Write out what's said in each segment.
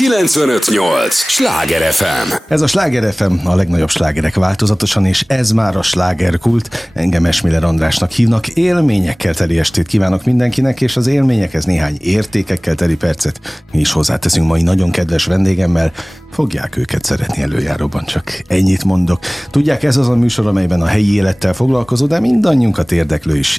958! Sláger FM! Ez a Sláger FM, a legnagyobb slágerek változatosan, és ez már a slágerkult. Engem Esmiller Andrásnak hívnak. Élményekkel teli estét kívánok mindenkinek, és az élményekhez néhány értékekkel teli percet mi is hozzáteszünk mai nagyon kedves vendégemmel. Fogják őket szeretni előjáróban, csak ennyit mondok. Tudják, ez az a műsor, amelyben a helyi élettel foglalkozó, de mindannyiunkat érdeklő és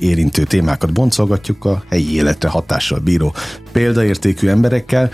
érintő témákat boncolgatjuk a helyi életre hatással bíró példaértékű emberekkel,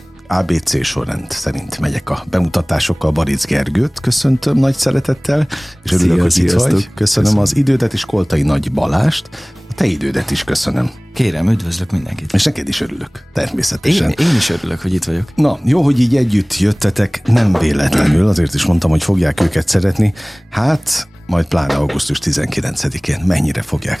ABC sorrend szerint megyek a bemutatásokkal. Baric Gergőt köszöntöm nagy szeretettel, és örülök, Szia, hogy itt sziasztok. vagy. Köszönöm, Köszönöm. az idődet és Koltai Nagy Balást. A te idődet is köszönöm. Kérem, üdvözlök mindenkit. És neked is örülök, természetesen. Én, én is örülök, hogy itt vagyok. Na, jó, hogy így együtt jöttetek, nem véletlenül, azért is mondtam, hogy fogják őket szeretni. Hát, majd pláne augusztus 19-én mennyire fogják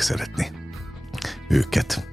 szeretni őket.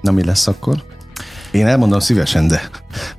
Na, mi lesz akkor? Én elmondom szívesen, de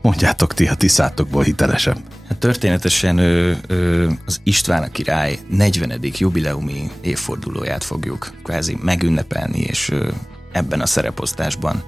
mondjátok ti a tisztátokból hitelesem. Hát történetesen ö, ö, az István a király 40. jubileumi évfordulóját fogjuk kvázi megünnepelni, és ö, ebben a szereposztásban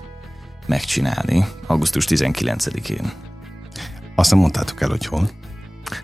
megcsinálni, augusztus 19-én. Azt nem mondtátok el, hogy hol.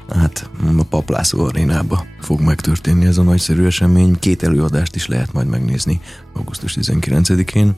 Hát a Paplászó arénába fog megtörténni ez a nagyszerű esemény. Két előadást is lehet majd megnézni augusztus 19-én.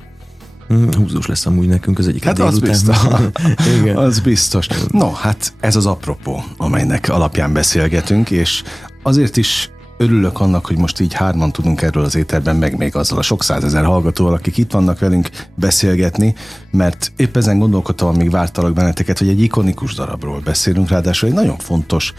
Hmm, Húzós lesz amúgy nekünk az egyik Hát az biztos. Igen. Az biztos. No, hát ez az apropó, amelynek alapján beszélgetünk, és azért is örülök annak, hogy most így hárman tudunk erről az ételben, meg még azzal a sok százezer hallgatóval, akik itt vannak velünk beszélgetni, mert épp ezen gondolkodtam, amíg vártalak benneteket, hogy egy ikonikus darabról beszélünk, ráadásul egy nagyon fontos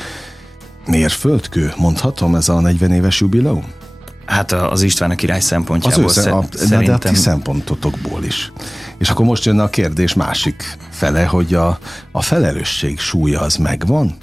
mérföldkő, mondhatom, ez a 40 éves jubileum? Hát a- az István a király Az szempontjából össze, sze- a, na, de a szerintem ti szempontotokból is. És akkor most jönne a kérdés másik fele, hogy a, a felelősség súlya az megvan?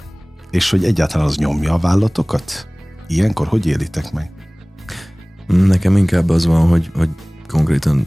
És hogy egyáltalán az nyomja a vállatokat? Ilyenkor hogy élitek meg? Nekem inkább az van, hogy, hogy konkrétan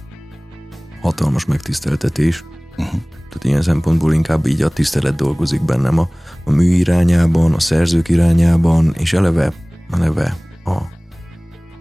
hatalmas megtiszteltetés. Uh-huh. Tehát ilyen szempontból inkább így a tisztelet dolgozik bennem a, a mű irányában, a szerzők irányában, és eleve, eleve a,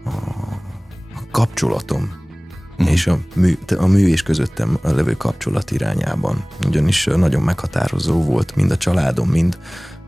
a, a kapcsolatom uh-huh. és a mű, a mű és közöttem levő kapcsolat irányában. Ugyanis nagyon meghatározó volt mind a családom, mind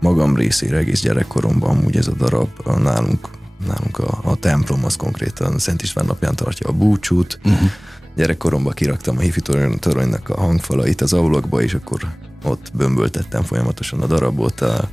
magam részére egész gyerekkoromban, úgy ez a darab a nálunk nálunk a, a templom az konkrétan Szent István napján tartja a búcsút. Uh-huh. Gyerekkoromban kiraktam a hifi torony- toronynak a hangfalait az aulokba, és akkor ott bömböltettem folyamatosan a darabot a,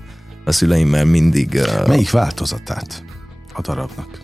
a szüleimmel mindig. A, Melyik változatát a darabnak?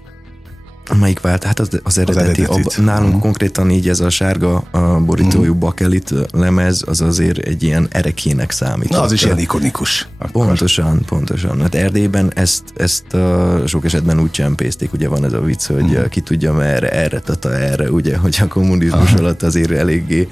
Melyik vált? Hát az, az eredeti. Az nálunk Mhm. konkrétan így ez a sárga a borítójú bakelit lemez, az azért egy ilyen erekének számít. Na, az is ilyen ikonikus. Akkor. Pontosan, pontosan. Hát Erdélyben ezt, ezt uh, sok esetben úgy csempészték, ugye van ez a vicc, hogy uh, ki tudja merre, erre, tata erre, ugye, hogy a kommunizmus alatt azért eléggé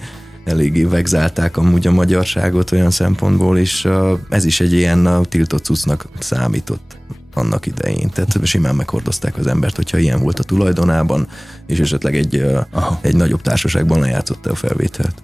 eléggé vegzálták amúgy a magyarságot olyan szempontból, és uh, ez is egy ilyen uh, tiltott cuccnak számított annak idején. Tehát simán meghordozták az embert, hogyha ilyen volt a tulajdonában, és esetleg egy, Aha. egy nagyobb társaságban lejátszotta a felvételt.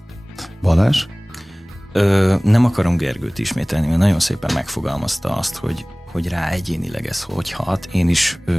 Balázs? Ö, nem akarom Gergőt ismételni, mert nagyon szépen megfogalmazta azt, hogy, hogy rá egyénileg ez hogy hat. Én is ö,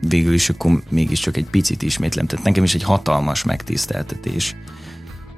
végül is akkor mégiscsak egy picit ismétlem. Tehát nekem is egy hatalmas megtiszteltetés.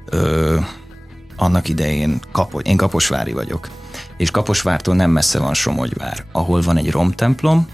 Ö, annak idején, Kapo, én Kaposvári vagyok, és Kaposvártól nem messze van Somogyvár, ahol van egy romtemplom,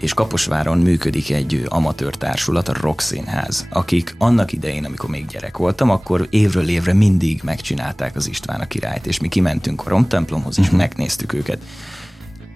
és Kaposváron működik egy amatőr társulat, a Rock Színház, akik annak idején, amikor még gyerek voltam, akkor évről évre mindig megcsinálták az István a királyt, és mi kimentünk a romtemplomhoz, és megnéztük őket.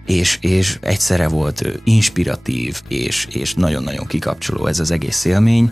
És, és egyszerre volt inspiratív, és, és nagyon-nagyon kikapcsoló ez az egész élmény,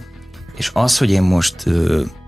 és az, hogy én most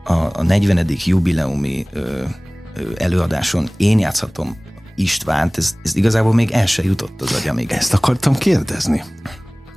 a, a 40. jubileumi előadáson én játszhatom Istvánt, ez, ez igazából még el se jutott az agyamig. Ezt akartam kérdezni.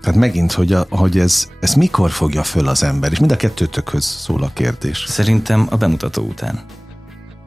Tehát megint, hogy, a, hogy ez, ez mikor fogja föl az ember, és mind a kettőtökhöz szól a kérdés. Szerintem a bemutató után.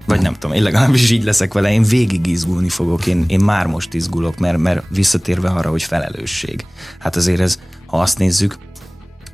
Vagy nem tudom, én legalábbis így leszek vele, én végig izgulni fogok, én, én már most izgulok, mert, mert visszatérve arra, hogy felelősség. Hát azért ez, ha azt nézzük,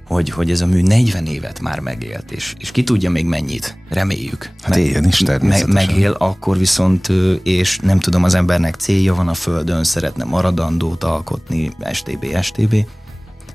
hogy, hogy ez a mű 40 évet már megélt, és, és ki tudja még mennyit, reméljük. Hát éljen is természetesen. megél, akkor viszont, és nem tudom, az embernek célja van a földön, szeretne maradandót alkotni, STB, STB,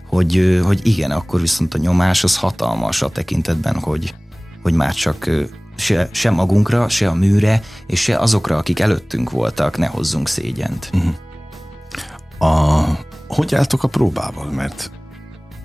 hogy, hogy igen, akkor viszont a nyomás az hatalmas a tekintetben, hogy, hogy már csak se, se magunkra, se a műre, és se azokra, akik előttünk voltak, ne hozzunk szégyent. Uh-huh. A, hogy álltok a próbával? Mert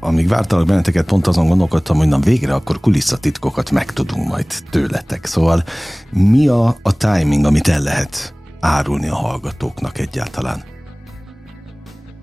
amíg vártalak benneteket, pont azon gondolkodtam, hogy na végre akkor kulisszatitkokat megtudunk majd tőletek. Szóval mi a, a timing, amit el lehet árulni a hallgatóknak egyáltalán?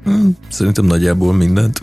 Hmm, szerintem nagyjából mindent.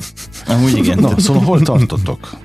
Amúgy igen. Na, szóval hol tartotok?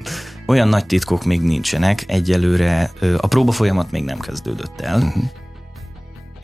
Olyan nagy titkok még nincsenek, egyelőre a próba folyamat még nem kezdődött el. Uh-huh.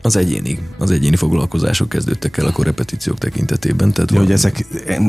Az egyéni, az egyéni foglalkozások kezdődtek el a korrepetíciók tekintetében. Tehát ja, hogy ezek,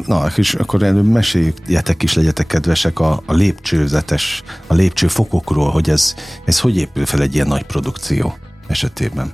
na, és akkor meséljetek is, legyetek kedvesek a, a lépcsőzetes, a lépcsőfokokról, hogy ez, ez hogy épül fel egy ilyen nagy produkció esetében?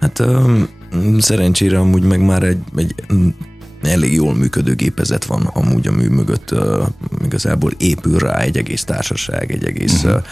Hát um, szerencsére amúgy meg már egy, egy elég jól működő gépezet van amúgy a mű mögött, uh, igazából épül rá egy egész társaság, egy egész, uh-huh.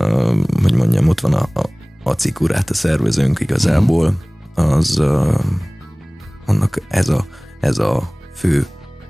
uh, uh, hogy mondjam, ott van a, a, a cikurát a szervezőnk igazából, az uh, annak ez a, ez a fő,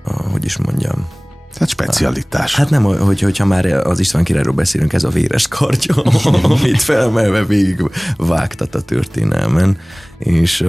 uh, hogy is mondjam, tehát specialitás. Hát nem, hogy, hogyha már az István királyról beszélünk, ez a véres kardja, amit felmelve végig vágtat a történelmen, és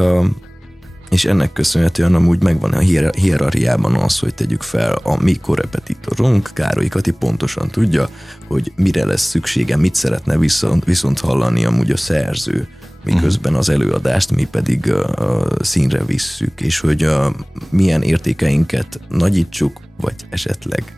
és ennek köszönhetően amúgy megvan a hierarchiában az, hogy tegyük fel a mi korrepetitorunk, Károly Kati pontosan tudja, hogy mire lesz szüksége, mit szeretne viszont, viszont hallani amúgy a szerző, miközben az előadást mi pedig a színre visszük, és hogy a, milyen értékeinket nagyítsuk, vagy esetleg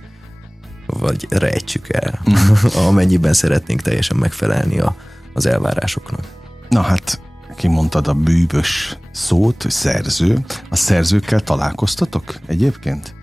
vagy rejtsük el, amennyiben szeretnénk teljesen megfelelni a, az elvárásoknak. Na hát kimondtad a bűvös szót, szerző. A szerzőkkel találkoztatok egyébként?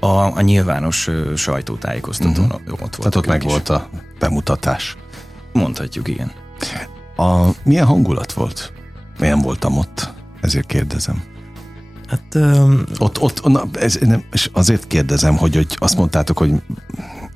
A, a nyilvános sajtótájékoztatón uh-huh. ott volt. Tehát ott meg is. volt a bemutatás. Mondhatjuk, igen. A, milyen hangulat volt? Milyen voltam ott? Ezért kérdezem. Hát um... ott, ott na, ez, nem, és azért kérdezem, hogy, hogy azt mondtátok, hogy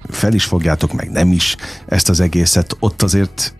fel is fogjátok, meg nem is ezt az egészet, ott azért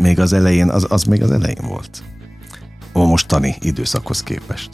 még az elején, az, az még az elején volt. A mostani időszakhoz képest.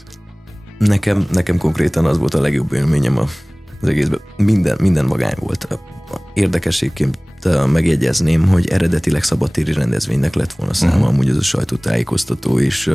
Nekem, nekem konkrétan az volt a legjobb élményem az egészben. Minden, minden magány volt. Érdekességként megjegyezném, hogy eredetileg szabadtéri rendezvénynek lett volna száma, uh-huh. amúgy az a sajtótájékoztató, és,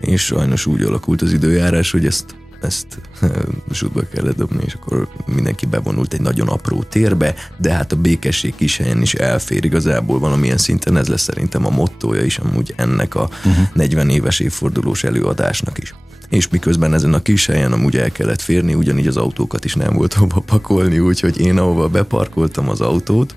és sajnos úgy alakult az időjárás, hogy ezt ezt sútba kellett dobni, és akkor mindenki bevonult egy nagyon apró térbe, de hát a békesség kis helyen is elfér igazából valamilyen szinten, ez lesz szerintem a mottoja is amúgy ennek a uh-huh. Mhm. 40 éves évfordulós előadásnak is. És miközben ezen a kis helyen amúgy el kellett férni, ugyanígy az autókat is nem volt hova pakolni, úgyhogy én ahova beparkoltam az autót,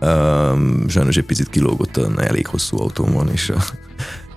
um, sajnos egy picit kilógott, elég hosszú autóm van, és a,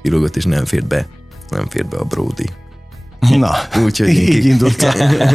kilógott, és nem fért be, nem fért be a Brody Na, Úgyhogy így ki... indult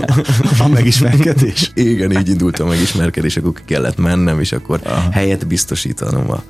a megismerkedés? Igen, így indult a megismerkedés, akkor kellett mennem, és akkor Aha. helyet biztosítanom a,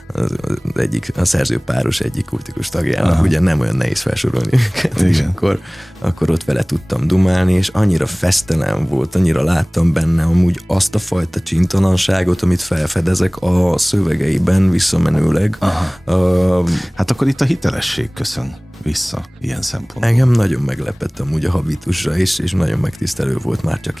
az, az egyik, a szerzőpáros egyik kultikus tagjának, Aha. ugye nem olyan nehéz felsorolni őket, Igen. és akkor, akkor ott vele tudtam dumálni, és annyira fesztelen volt, annyira láttam benne amúgy azt a fajta csintalanságot, amit felfedezek a szövegeiben visszamenőleg. Aha. Uh, hát akkor itt a hitelesség köszön vissza ilyen szempontból. Engem nagyon meglepettem úgy a habitusra is, és nagyon megtisztelő volt már csak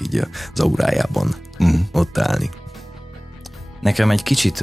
így az aurájában uh-huh. ott állni. Nekem egy kicsit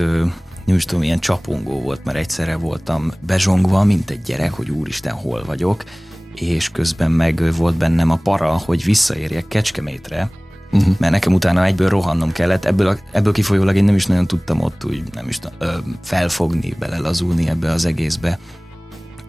nem is tudom, ilyen csapongó volt, mert egyszerre voltam bezsongva, mint egy gyerek, hogy úristen, hol vagyok, és közben meg volt bennem a para, hogy visszaérjek Kecskemétre, uh-huh. mert nekem utána egyből rohannom kellett, ebből, a, ebből kifolyólag én nem is nagyon tudtam ott úgy, nem is tudom, ö, felfogni, belelazulni ebbe az egészbe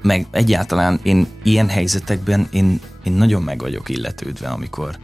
meg egyáltalán én ilyen helyzetekben én, én nagyon meg vagyok illetődve, amikor,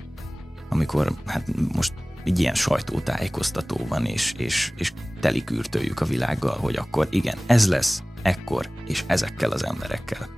amikor hát most egy ilyen sajtótájékoztató van, és, és, és telikürtöljük a világgal, hogy akkor igen, ez lesz, ekkor, és ezekkel az emberekkel.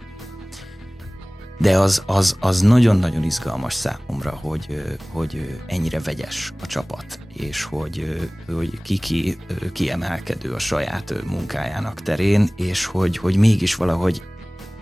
De az, az, az nagyon-nagyon izgalmas számomra, hogy, hogy ennyire vegyes a csapat, és hogy, hogy ki-ki kiemelkedő a saját munkájának terén, és hogy, hogy mégis valahogy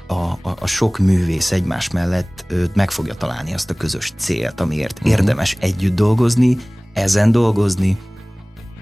a, a, a sok művész egymás mellett őt meg fogja találni azt a közös célt, amiért uh-huh. érdemes együtt dolgozni, ezen dolgozni,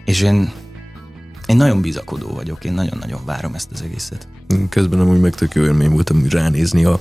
és én, én nagyon bizakodó vagyok, én nagyon-nagyon várom ezt az egészet. Közben amúgy meg tök jó élmény voltam ránézni a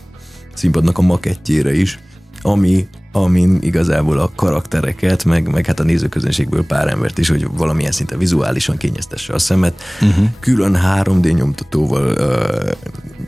színpadnak a makettjére is, ami, amin igazából a karaktereket, meg, meg hát a nézőközönségből pár embert is, hogy valamilyen szinte vizuálisan kényeztesse a szemet. Uh-huh. Külön 3D nyomtatóval uh,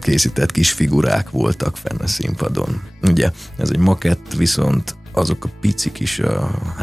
készített kis figurák voltak fenn a színpadon. Ugye, ez egy makett, viszont azok a pici kis uh,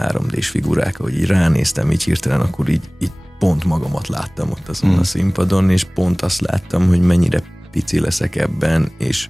3D-s figurák, hogy így ránéztem így hirtelen, akkor így, így pont magamat láttam ott azon mm. a színpadon, és pont azt láttam, hogy mennyire pici leszek ebben, és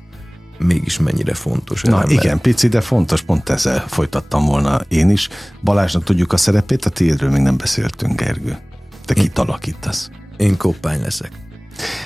mégis mennyire fontos. Na ember. igen, pici, de fontos, pont ezzel folytattam volna én is. Balázsnak tudjuk a szerepét, a tiédről még nem beszéltünk, Gergő. Te kit alakítasz? Én koppány leszek.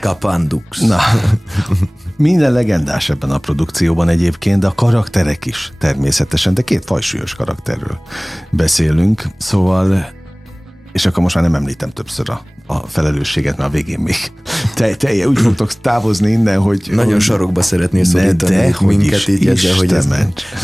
Kapandux. Na, minden legendás ebben a produkcióban egyébként, de a karakterek is természetesen, de két fajsúlyos karakterről beszélünk, szóval és akkor most már nem említem többször a, a felelősséget, mert a végén még te, te úgy fogtok távozni innen, hogy... Nagyon hogy, sarokba szeretnél szorítani de, de, minket így ezzel, hogy ez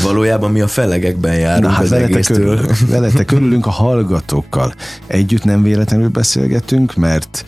valójában mi a felegekben járunk Na, hát az veletek, örül, veletek örülünk a hallgatókkal. Együtt nem véletlenül beszélgetünk, mert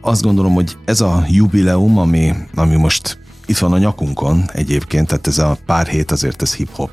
azt gondolom, hogy ez a jubileum, ami, ami most itt van a nyakunkon egyébként, tehát ez a pár hét azért ez hip-hop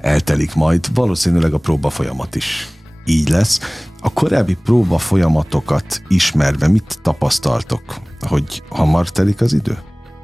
eltelik majd, valószínűleg a próba folyamat is így lesz. A korábbi próba folyamatokat ismerve mit tapasztaltok, hogy hamar telik az idő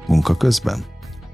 munka közben?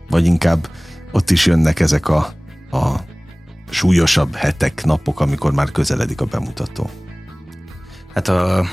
Vagy inkább ott is jönnek ezek a, a súlyosabb hetek, napok, amikor már közeledik a bemutató? Hát a,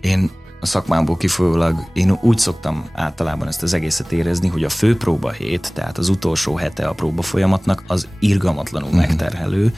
én a szakmámból kifolyólag én úgy szoktam általában ezt az egészet érezni, hogy a főpróba hét, tehát az utolsó hete a próba folyamatnak az irgalmatlanul mm-hmm. megterhelő,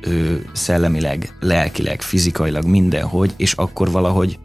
ő, szellemileg, lelkileg, fizikailag mindenhogy, és akkor valahogy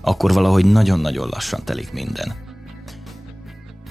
akkor valahogy nagyon-nagyon lassan telik minden.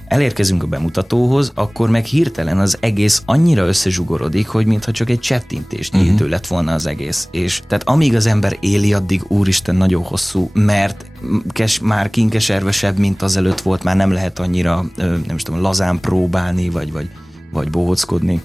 Elérkezünk a bemutatóhoz, akkor meg hirtelen az egész annyira összezsugorodik, hogy mintha csak egy csettintés uh-huh. Mhm. lett volna az egész. És tehát amíg az ember éli, addig úristen nagyon hosszú, mert kes, már kinkeservesebb, mint azelőtt volt, már nem lehet annyira, nem is tudom, lazán próbálni, vagy, vagy, vagy bohockodni.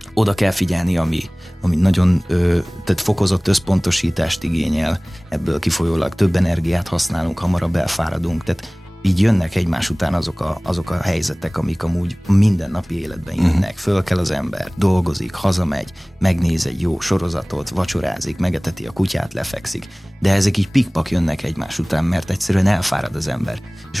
Oda kell figyelni, ami, ami nagyon ö, tehát fokozott összpontosítást igényel, ebből kifolyólag több energiát használunk, hamarabb elfáradunk, tehát így jönnek egymás után azok a, azok a helyzetek, amik amúgy mindennapi életben mhm. jönnek. Föl kell az ember, dolgozik, hazamegy, megnéz egy jó sorozatot, vacsorázik, megeteti a kutyát, lefekszik. De ezek így pikpak jönnek egymás után, mert egyszerűen elfárad az ember. És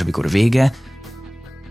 amikor vége,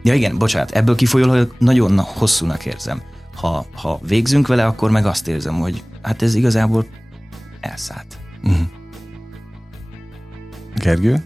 ja igen, bocsánat, ebből kifolyólag nagyon hosszúnak érzem ha, ha végzünk vele, akkor meg azt érzem, hogy hát ez igazából elszállt. Uh-huh. Gergő?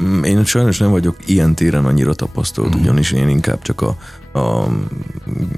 Mm, én sajnos nem vagyok ilyen téren annyira tapasztalt, uh-huh. ugyanis én inkább csak a, a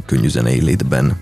könnyű zenei létben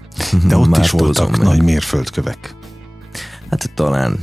De ott is voltak meg. nagy mérföldkövek. Hát talán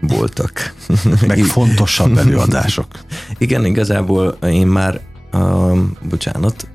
voltak. Meg fontosabb előadások. Igen, igazából én már, uh, bocsánat,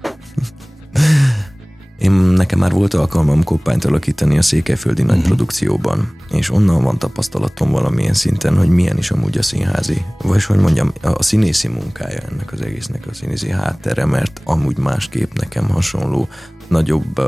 én nekem már volt alkalmam koppányt alakítani a székelyföldi uh-huh. nagy produkcióban, és onnan van tapasztalatom valamilyen szinten, hogy milyen is amúgy a színházi, vagy hogy mondjam, a színészi munkája ennek az egésznek, a színészi háttere, mert amúgy másképp nekem hasonló nagyobb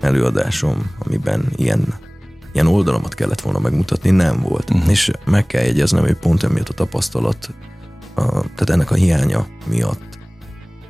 előadásom, amiben ilyen ilyen oldalamat kellett volna megmutatni, nem volt. Uh-huh. És meg kell jegyeznem, hogy pont emiatt a tapasztalat, a, tehát ennek a hiánya miatt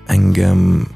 engem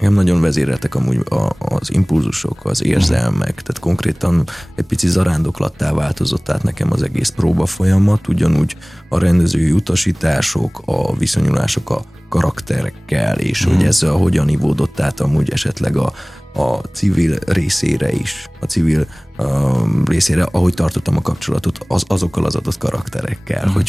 Engem nagyon vezéreltek amúgy a, az impulzusok, az érzelmek, tehát konkrétan egy pici zarándoklattá változott át nekem az egész próba folyamat, ugyanúgy a rendezői utasítások, a viszonyulások a karakterekkel, és mm. hogy ez hogyan ivódott át amúgy esetleg a, a civil részére is, a civil um, részére, ahogy tartottam a kapcsolatot az, azokkal az adott karakterekkel, mm. hogy,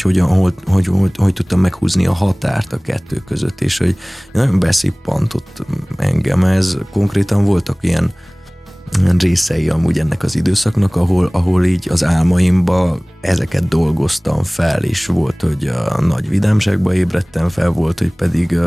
hogyan, hogy, hogy, hogy, hogy tudtam meghúzni a határt a kettő között, és hogy nagyon beszippantott engem ez. Konkrétan voltak ilyen részei amúgy ennek az időszaknak, ahol, ahol így az álmaimba ezeket dolgoztam fel, és volt, hogy a nagy vidámságba ébredtem fel, volt, hogy pedig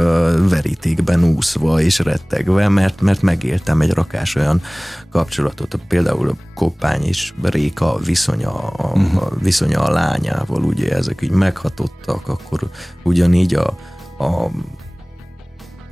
verítékben úszva és rettegve, mert, mert megéltem egy rakás olyan kapcsolatot, például a Koppány és Réka viszonya, a, a mhm. viszonya a lányával, ugye ezek így meghatottak, akkor ugyanígy a, a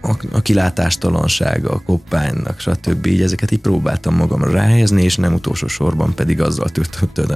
a, a kilátástalansága, a koppánynak, stb. Így ezeket így próbáltam magamra ráhelyezni, és nem utolsó sorban pedig azzal töltöttem,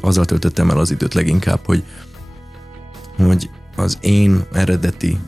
azzal töltöttem el az időt leginkább, hogy, hogy az én eredeti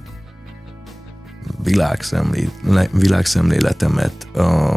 világszemlé, világszemléletemet a,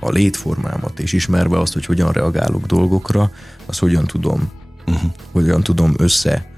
a létformámat, és ismerve azt, hogy hogyan reagálok dolgokra, az hogyan tudom, uh-huh. hogyan tudom össze,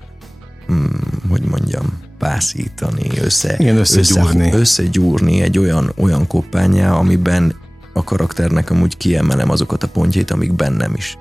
mm, hogy mondjam, pászítani, össze, Igen, összegyúrni. Össze, összegyúrni egy olyan, olyan koppányá, amiben a karakternek amúgy kiemelem azokat a pontjait, amik bennem is.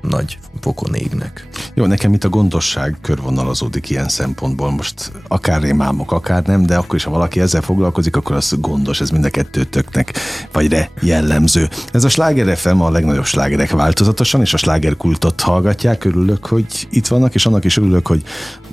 Nagy fokon égnek. Jó, nekem itt a gondosság körvonalazódik ilyen szempontból. Most akár rémámok, akár nem, de akkor is, ha valaki ezzel foglalkozik, akkor az gondos, ez mind a kettőtöknek, vagy re jellemző. Ez a Sláger FM a legnagyobb slágerek változatosan, és a slágerkultot hallgatják. Örülök, hogy itt vannak, és annak is örülök, hogy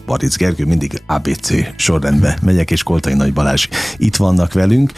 Baric Gergő mindig ABC sorrendbe megyek, és Koltai Nagy Balázs itt vannak velünk.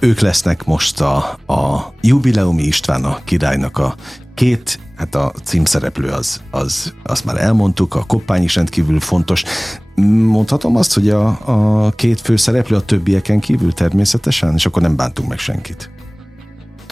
Ők lesznek most a, a Jubileumi István a királynak a két, hát a címszereplő az, az, azt már elmondtuk, a koppány is rendkívül fontos. Mondhatom azt, hogy a, a két főszereplő a többieken kívül természetesen, és akkor nem bántunk meg senkit.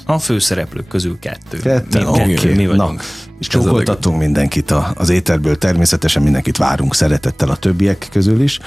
A főszereplők közül kettő. Kettő, oké. Okay. Mi Na, és csókoltatunk mindenkit a, az éterből, természetesen mindenkit várunk szeretettel a többiek közül is.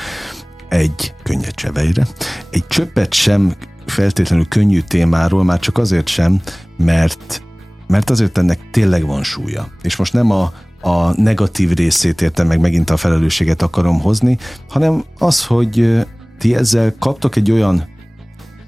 Egy könnyed csevejre. Egy csöppet sem feltétlenül könnyű témáról, már csak azért sem, mert mert azért ennek tényleg van súlya. És most nem a, a negatív részét értem meg, megint a felelősséget akarom hozni, hanem az, hogy ti ezzel kaptok egy olyan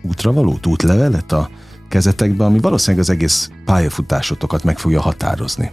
útravalót, útlevelet a kezetekbe, ami valószínűleg az egész pályafutásotokat meg fogja határozni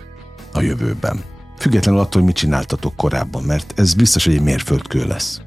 a jövőben. Függetlenül attól, hogy mit csináltatok korábban, mert ez biztos, hogy egy mérföldkő lesz.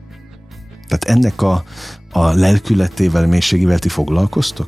Tehát ennek a, a lelkületével, mélységével ti foglalkoztok?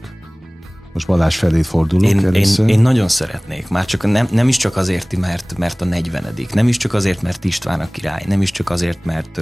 Most Balázs felé fordulok én, először. Én, én nagyon szeretnék, már csak nem, nem is csak azért, mert, mert a 40 nem is csak azért, mert István a király, nem is csak azért, mert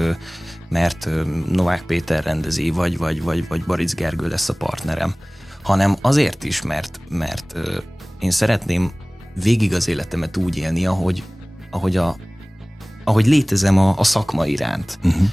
mert Novák Péter rendezi, vagy, vagy, vagy, vagy Baric Gergő lesz a partnerem, hanem azért is, mert, mert én szeretném végig az életemet úgy élni, ahogy, ahogy, a, ahogy létezem a, a szakma iránt. Uh-huh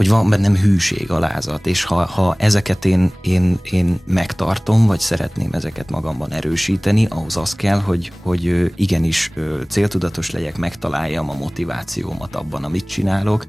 hogy van bennem hűség, alázat, és ha, ha ezeket én, én, én megtartom, vagy szeretném ezeket magamban erősíteni, ahhoz az kell, hogy, hogy igenis céltudatos legyek, megtaláljam a motivációmat abban, amit csinálok,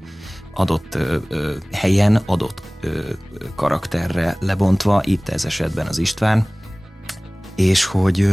adott ö, ö, helyen, adott ö, karakterre lebontva, itt ez esetben az István, és hogy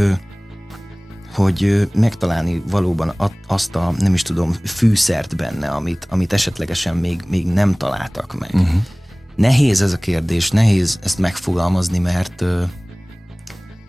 hogy megtalálni valóban azt a, nem is tudom, fűszert benne, amit, amit esetlegesen még, még nem találtak meg. Uh-huh. Nehéz ez a kérdés, nehéz ezt megfogalmazni, mert,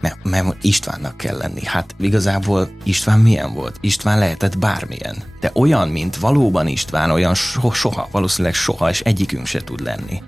mert, mert Istvánnak kell lenni. Hát igazából István milyen volt? István lehetett bármilyen. De olyan, mint valóban István, olyan soha, soha valószínűleg soha, és egyikünk se tud lenni.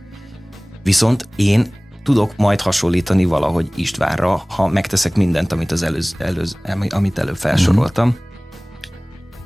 Viszont én tudok majd hasonlítani valahogy Istvánra, ha megteszek mindent, amit az előz, előz, amit előbb felsoroltam. Mm-hmm.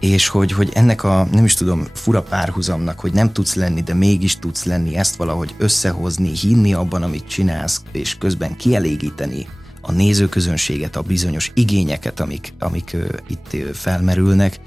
És hogy, hogy ennek a, nem is tudom, fura párhuzamnak, hogy nem tudsz lenni, de mégis tudsz lenni, ezt valahogy összehozni, hinni abban, amit csinálsz, és közben kielégíteni a nézőközönséget, a bizonyos igényeket, amik, amik ö, itt ö, felmerülnek,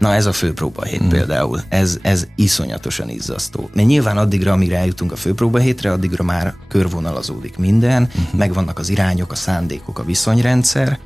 Na ez a főpróbahét mm. például, ez, ez iszonyatosan izzasztó. Mert nyilván addigra, amire eljutunk a főpróbahétre, addigra már körvonalazódik minden, mm-hmm. megvannak az irányok, a szándékok, a viszonyrendszer,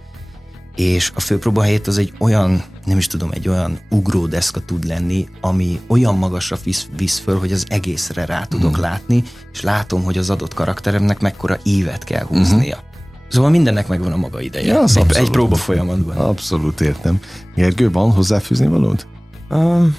és a főpróbahét az egy olyan, nem is tudom, egy olyan ugródeszka tud lenni, ami olyan magasra visz, visz föl, hogy az egészre rá tudok mm. látni, és látom, hogy az adott karakteremnek mekkora évet kell húznia. Mm-hmm. Szóval mindennek megvan a maga ideje. Ja, egy, egy próba folyamatban. Abszolút értem. Gergő, van hozzáfűzni valód? Um,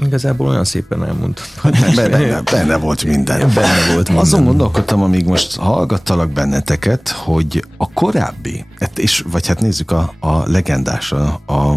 igazából olyan szépen elmondtam. Benne, benne, benne volt minden. Benne volt minden. Azon gondolkodtam, amíg most hallgattalak benneteket, hogy a korábbi, hát és, vagy hát nézzük a, a legendás, a, a,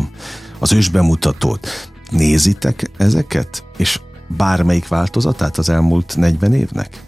az ősbemutatót. Nézitek ezeket? És bármelyik változatát az elmúlt 40 évnek?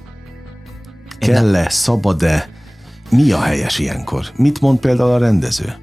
Kell-e, szabad-e, mi a helyes ilyenkor? Mit mond például a rendező?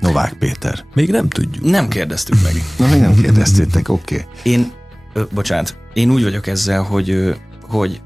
Novák Péter. Még nem tudjuk. Nem kérdeztük meg. Na, még nem kérdeztétek, oké. Okay. Én, ö, bocsánat, én úgy vagyok ezzel, hogy, ö, hogy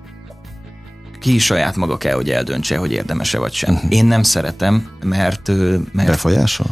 ki saját maga kell, hogy eldöntse, hogy érdemese vagy sem. Uh-huh. Én nem szeretem, mert... mert Befolyásol?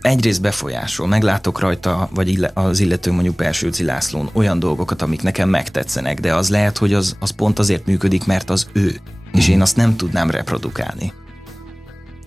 Egyrészt befolyásol, meglátok rajta, vagy az illető mondjuk Persőci Lászlón olyan dolgokat, amik nekem megtetszenek, de az lehet, hogy az, az pont azért működik, mert az ő és én azt nem tudnám reprodukálni.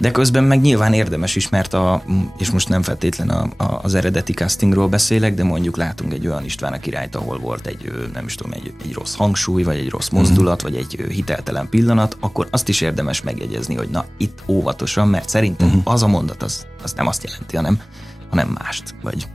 De közben meg nyilván érdemes is, mert a, és most nem feltétlen a, a, az eredeti castingról beszélek, de mondjuk látunk egy olyan István a királyt, ahol volt egy, nem is tudom, egy, egy rossz hangsúly, vagy egy rossz mozdulat, uh-huh. vagy egy hiteltelen pillanat, akkor azt is érdemes megjegyezni, hogy na, itt óvatosan, mert szerintem uh-huh. az a mondat az, az nem azt jelenti, hanem, hanem mást, vagy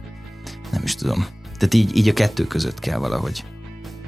nem is tudom. Tehát így, így a kettő között kell valahogy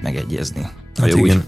megegyezni. Hát igen. Úgy,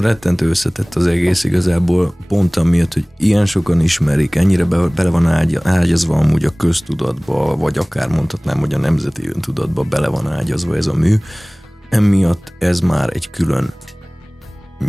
rettentő összetett az egész igazából, pont amiatt, hogy ilyen sokan ismerik, ennyire be, bele van ágy, ágyazva amúgy a köztudatba, vagy akár mondhatnám, hogy a nemzeti öntudatba bele van ágyazva ez a mű, emiatt ez már egy külön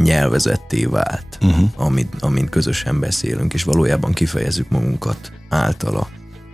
nyelvezetté vált, uh-huh. amit, amin közösen beszélünk, és valójában kifejezzük magunkat általa.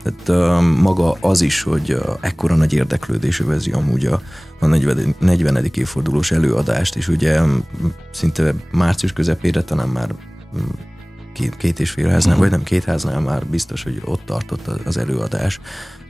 Tehát uh, maga az is, hogy uh, ekkora nagy érdeklődés övezi amúgy a, a 40. 40. évfordulós előadást, és ugye szinte március közepére talán már két, két és fél háznál, uh-huh. vagy nem két háznál már biztos, hogy ott tartott az előadás.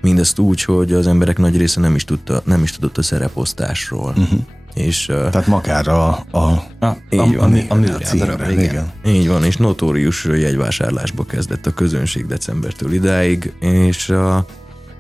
Mindezt úgy, hogy az emberek nagy része nem is, tudta, nem is tudott a szereposztásról. Uh-huh. És, Tehát magára a, a, a, a, így van, a, a, a címre, igen. igen. Így van, és notórius jegyvásárlásba kezdett a közönség decembertől idáig, és a,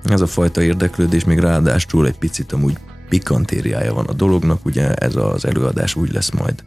ez a fajta érdeklődés még ráadásul egy picit amúgy pikantériája van a dolognak, ugye ez az előadás úgy lesz majd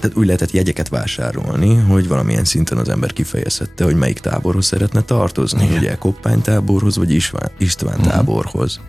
tehát úgy lehetett jegyeket vásárolni, hogy valamilyen szinten az ember kifejezhette, hogy melyik táborhoz szeretne tartozni, Igen. ugye Koppány táborhoz, vagy István, István uh-huh. táborhoz.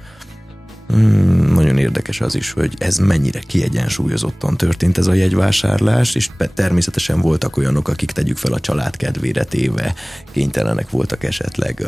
Hmm, nagyon érdekes az is, hogy ez mennyire kiegyensúlyozottan történt ez a jegyvásárlás, és természetesen voltak olyanok, akik tegyük fel a család kedvére téve, kénytelenek voltak esetleg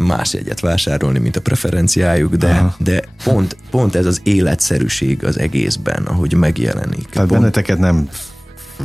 más jegyet vásárolni, mint a preferenciájuk, de, de pont, pont ez az életszerűség az egészben, ahogy megjelenik. Tehát pont, benneteket nem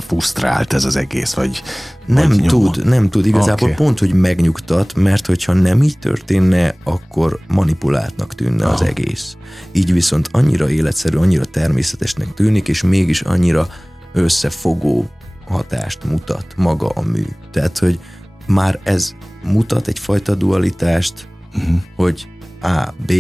fusztrált ez az egész, vagy nem vagy tud, nem tud. Igazából okay. pont, hogy megnyugtat, mert hogyha nem így történne, akkor manipuláltnak tűnne oh. az egész. Így viszont annyira életszerű, annyira természetesnek tűnik, és mégis annyira összefogó hatást mutat maga a mű. Tehát, hogy már ez mutat egyfajta dualitást, uh-huh. hogy A, B,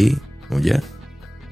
ugye?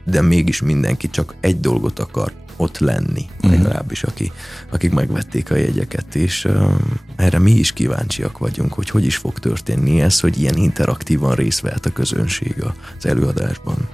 De mégis mindenki csak egy dolgot akar, ott lenni, uh-huh. legalábbis aki, akik megvették a jegyeket, és uh, erre mi is kíváncsiak vagyunk, hogy hogy is fog történni ez, hogy ilyen interaktívan részt vehet a közönség az előadásban.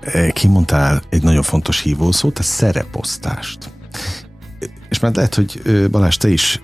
E, kimondtál egy nagyon fontos hívószót, a szereposztást. És már lehet, hogy Balázs, te is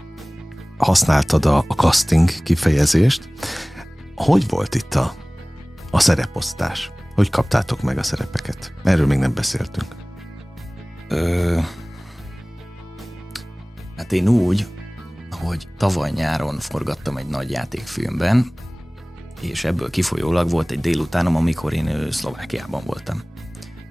használtad a, a casting kifejezést. Hogy volt itt a, a szereposztás? Hogy kaptátok meg a szerepeket? Erről még nem beszéltünk. Ö, hát én úgy, hogy tavaly nyáron forgattam egy nagy játékfilmben, és ebből kifolyólag volt egy délutánom, amikor én Szlovákiában voltam.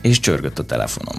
És csörgött a telefonom.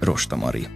Rosta Mari.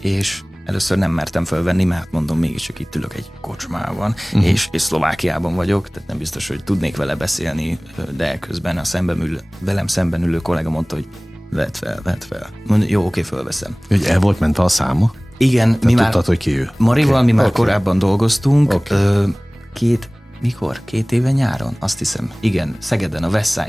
És Először nem mertem felvenni, mert mondom, mégiscsak itt ülök egy kocsmában, uh-huh. és, és Szlovákiában vagyok, tehát nem biztos, hogy tudnék vele beszélni, de közben a szemben ül, velem szemben ülő kollega mondta, hogy vedd fel, vedd fel. Mondja, jó, oké, fölveszem. Hogy el volt ment a száma? Igen, Te mi tudtad, már... hogy ki ő? Marival okay. mi már okay. korábban dolgoztunk, okay. ö, két, mikor? Két éve nyáron? Azt hiszem. Igen, Szegeden a West Side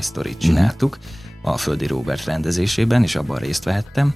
Story-t mhm. csináltuk, uh-huh. a Földi Robert rendezésében, és abban részt vehettem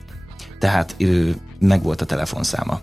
tehát ő, meg volt a telefonszáma.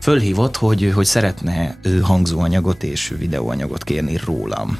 Fölhívott, hogy, hogy szeretne ő hangzóanyagot és videóanyagot kérni rólam.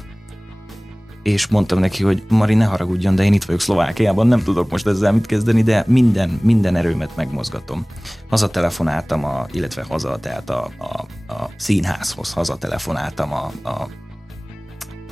És mondtam neki, hogy Mari, ne haragudjon, de én itt vagyok Szlovákiában, nem tudok most ezzel mit kezdeni, de minden, minden erőmet megmozgatom. Hazatelefonáltam, a, illetve haza, tehát a, a, a színházhoz hazatelefonáltam a, a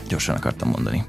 gyorsan akartam mondani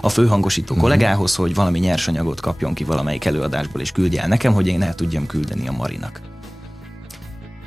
a főhangosító uh-huh. kollégához, hogy valami nyersanyagot kapjon ki valamelyik előadásból, és küldje el nekem, hogy én el tudjam küldeni a Marinak.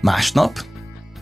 Másnap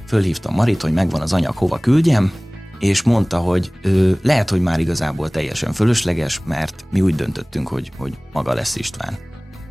fölhívtam Marit, hogy megvan az anyag, hova küldjem, és mondta, hogy ö, lehet, hogy már igazából teljesen fölösleges, mert mi úgy döntöttünk, hogy, hogy maga lesz István.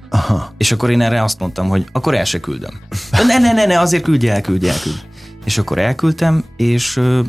Aha. És akkor én erre azt mondtam, hogy akkor el se küldöm. Ne, ne, ne, ne, azért küldje el, küldje el, küldje. És akkor elküldtem, és ö,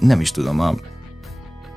nem is tudom, a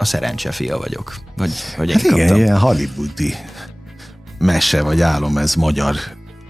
a szerencse fia vagyok. Vagy, hogy hát igen, kaptam. ilyen hollywoodi mese vagy álom ez magyar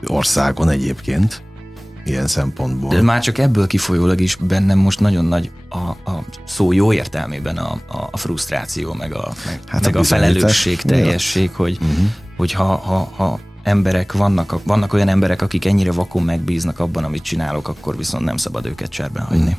országon egyébként ilyen szempontból. De már csak ebből kifolyólag is bennem most nagyon nagy a, a szó jó értelmében a, a, a frusztráció, meg a, meg, hát meg a, a felelősség teljesség, hogy, uh-huh. hogy ha, ha, ha emberek vannak, vannak olyan emberek, akik ennyire vakon megbíznak abban, amit csinálok, akkor viszont nem szabad őket cserben hagyni. Uh-huh.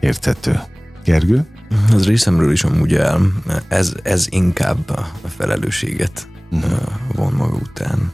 Érthető. Gergő? Az részemről is amúgy el, ez, ez inkább a felelősséget uh-huh. von maga után.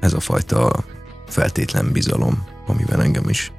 Ez a fajta feltétlen bizalom, amivel engem is,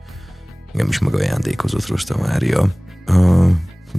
engem is megajándékozott Rosta Mária. Uh,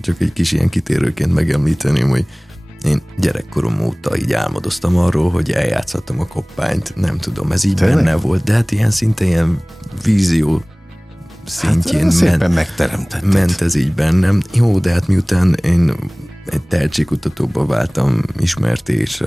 csak egy kis ilyen kitérőként megemlíteném, hogy én gyerekkorom óta így álmodoztam arról, hogy eljátszhatom a koppányt, nem tudom, ez így Tényleg? benne volt, de hát ilyen szinte ilyen vízió szintjén hát, szépen ment, megteremtetted. ment ez így bennem. Jó, de hát miután én egy tehetségkutatóba váltam ismerté, és,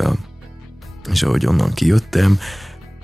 ahogy onnan kijöttem,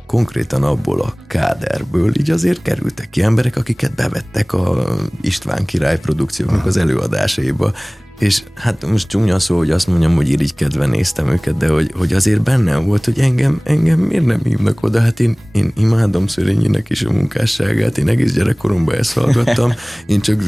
konkrétan abból a káderből így azért kerültek ki emberek, akiket bevettek a István király produkcióknak az előadásaiba. És hát most csúnya szó, hogy azt mondjam, hogy irigykedve néztem őket, de hogy, hogy azért bennem volt, hogy engem, engem miért nem hívnak oda? Hát én, én imádom Szörényinek is a munkásságát, én egész gyerekkoromban ezt hallgattam, én csak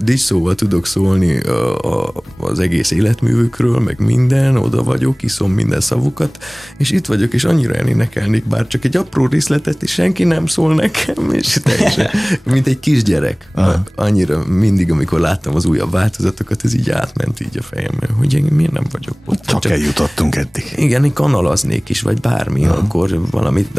diszóval tudok szólni a, a, az egész életművükről, meg minden, oda vagyok, iszom minden szavukat, és itt vagyok, és annyira elénekelnék, bár csak egy apró részletet, és senki nem szól nekem, és teljesen, mint egy kisgyerek. Aha. Annyira mindig, amikor láttam az újabb változatokat, ez így átment így a fejemben, hogy én miért nem vagyok ott. Csak, csak eljutottunk eddig. Igen, én kanalaznék is, vagy bármi, uh-huh. akkor valamit,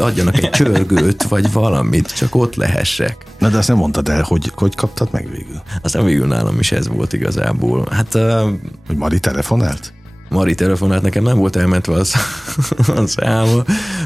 adjanak egy csörgőt, vagy valamit, csak ott lehessek. Na de azt nem mondtad el, hogy hogy kaptad meg végül? Aztán végül nálam is ez volt igazából. Hát... Uh, hogy Mari telefonált? Mari telefonált, nekem nem volt elmentve az, az száma.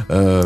Uh,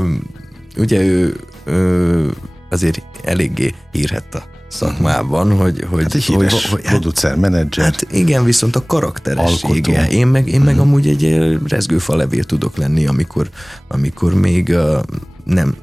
ugye ő, ő azért eléggé írhette szakmában, hogy... hogy hát egy híres hogy, hogy, producer, menedzser. Hát igen, viszont a karakteressége. Én meg, én meg hmm. amúgy egy rezgőfa levél tudok lenni, amikor, amikor még uh, nem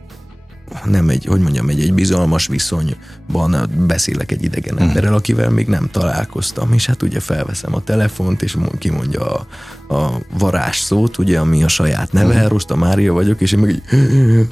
nem egy, hogy mondjam, egy, egy bizalmas viszonyban beszélek egy idegen uh-huh. emberrel, akivel még nem találkoztam, és hát ugye felveszem a telefont, és kimondja a, a varázs szót, ugye, ami a saját neve, uh-huh. Rosta Mária vagyok, és én meg így,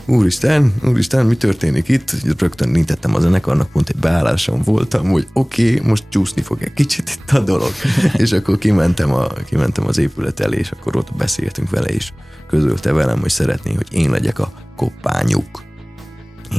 úristen, úristen, mi történik itt? Rögtön nintettem a zenekarnak, pont egy beállásom voltam, hogy oké, okay, most csúszni fog egy kicsit itt a dolog. és akkor kimentem, a, kimentem az épület elé, és akkor ott beszéltünk vele, és közölte velem, hogy szeretné, hogy én legyek a koppányuk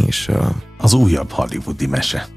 és uh, az újabb hollywoodi mese.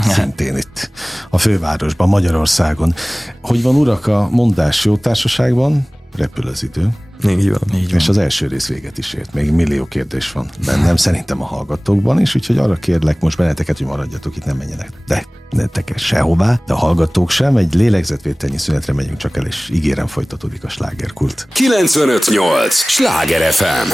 Szintén itt a fővárosban, Magyarországon. Hogy van urak a mondás jó társaságban? Repül az idő. Így van. Így van. És az első rész véget is ért. Még millió kérdés van bennem, szerintem a hallgatókban is, úgyhogy arra kérlek most benneteket, hogy maradjatok itt, nem menjenek. De ne tekes sehová, de a hallgatók sem. Egy lélegzetvételnyi szünetre megyünk csak el, és ígérem folytatódik a slágerkult. 958! Sláger FM!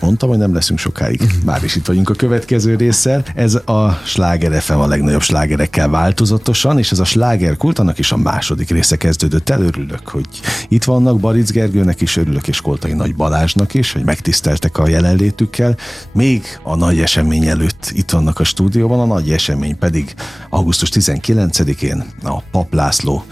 Mondtam, hogy nem leszünk sokáig. Már is itt vagyunk a következő résszel. Ez a Sláger FM a legnagyobb slágerekkel változatosan, és ez a slágerkult, annak is a második része kezdődött el. Örülök, hogy itt vannak. Baric Gergőnek is örülök, és Koltai Nagy Balázsnak is, hogy megtiszteltek a jelenlétükkel. Még a nagy esemény előtt itt vannak a stúdióban, a nagy esemény pedig augusztus 19 9-én a Pap László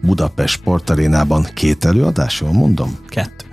Budapest Sportarénában két előadás, jól mondom? Kettő.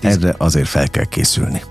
Erre azért fel kell készülni.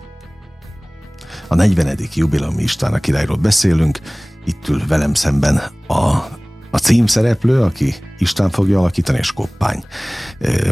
A 40. jubileumi István a királyról beszélünk, itt ül velem szemben a, a címszereplő, aki István fogja alakítani, és Koppány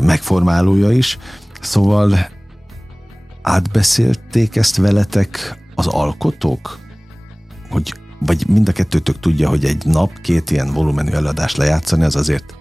megformálója is. Szóval átbeszélték ezt veletek az alkotók? Hogy vagy mind a kettőtök tudja, hogy egy nap két ilyen volumenű előadást lejátszani, az azért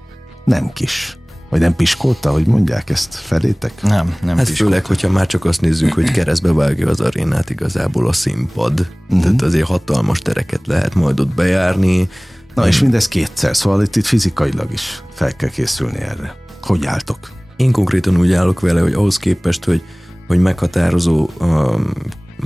nem kis. Vagy nem piskolta, hogy mondják ezt felétek? Nem, nem Hát piskolta. főleg, hogyha már csak azt nézzük, hogy keresztbe vágja az arénát igazából a színpad. Uh-huh. Tehát azért hatalmas tereket lehet majd ott bejárni. Na és mindez kétszer, szóval itt, itt fizikailag is fel kell készülni erre. Hogy álltok? Én konkrétan úgy állok vele, hogy ahhoz képest, hogy, hogy meghatározó um,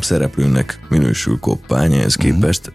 szereplőnek minősül koppány, ehhez uh-huh. képest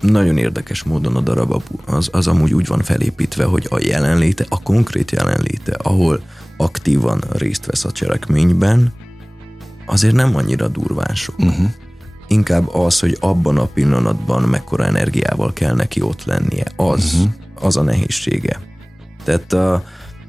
nagyon érdekes módon a darab az, az amúgy úgy van felépítve, hogy a jelenléte, a konkrét jelenléte, ahol aktívan részt vesz a cselekményben, azért nem annyira durván sok. Uh-huh. Inkább az, hogy abban a pillanatban mekkora energiával kell neki ott lennie, az, uh-huh. az a nehézsége. Tehát a,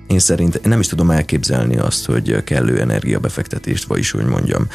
én szerint nem is tudom elképzelni azt, hogy kellő energiabefektetést, vagyis hogy mondjam,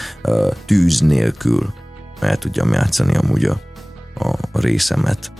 tűz nélkül el tudjam játszani amúgy a, a részemet,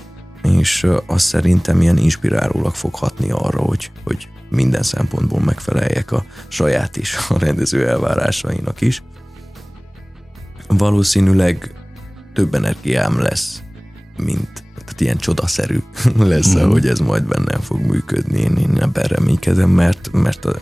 és az szerintem ilyen inspirálólag fog hatni arra, hogy, hogy minden szempontból megfeleljek a saját és a rendező elvárásainak is. Valószínűleg több energiám lesz, mint hát ilyen csodaszerű lesz, mm. hogy ez majd bennem fog működni. Én, én ebben reménykedem, mert, mert a,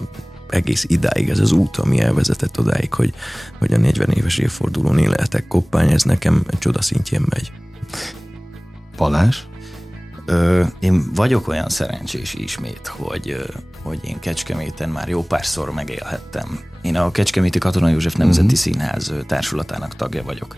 egész idáig ez az út, ami elvezetett odáig, hogy, hogy a 40 éves évfordulón életek koppány, ez nekem csoda szintjén megy. Palás? Ö, én vagyok olyan szerencsés ismét, hogy, hogy én Kecskeméten már jó párszor megélhettem. Én a Kecskeméti Katona József Nemzeti uh-huh. Színház társulatának tagja vagyok.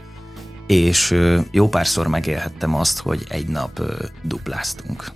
És jó párszor megélhettem azt, hogy egy nap dupláztunk.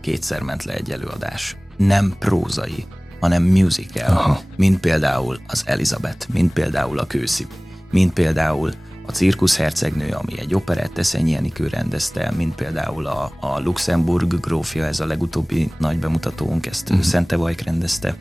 Kétszer ment le egy előadás. Nem prózai, hanem musical, Aha. mint például az Elizabeth, mint például a Kőszi, mint például a Cirkusz hercegnő, ami egy operett Eszenyi Enikő rendezte, mint például a, a Luxemburg grófja, ez a legutóbbi nagy bemutatónk, ezt uh-huh. Szente Vajk rendezte.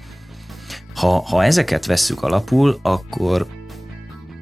Ha, ha ezeket vesszük alapul, akkor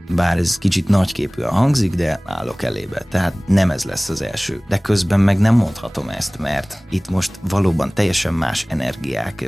bár ez kicsit nagyképűen hangzik, de állok elébe. Tehát nem ez lesz az első. De közben meg nem mondhatom ezt, mert itt most valóban teljesen más energiák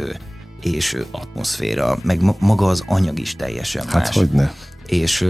és atmoszféra, meg maga az anyag is teljesen hát más. hogy ne. És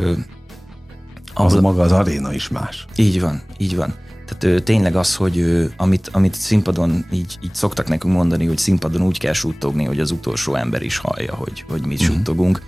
az a maga az aréna is más. Így van, így van. Tehát tényleg az, hogy amit, amit színpadon így, így szoktak nekünk mondani, hogy színpadon úgy kell suttogni, hogy az utolsó ember is hallja, hogy, hogy mit uh-huh. suttogunk.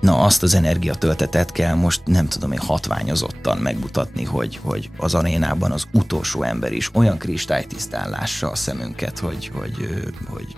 Na, azt az energiatöltetet kell most nem tudom én hatványozottan megmutatni, hogy, hogy az arénában az utolsó ember is olyan kristálytisztán lássa a szemünket, hogy, hogy, hogy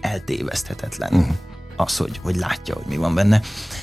eltéveszthetetlen. Uh-huh az, hogy, hogy látja, hogy mi van benne.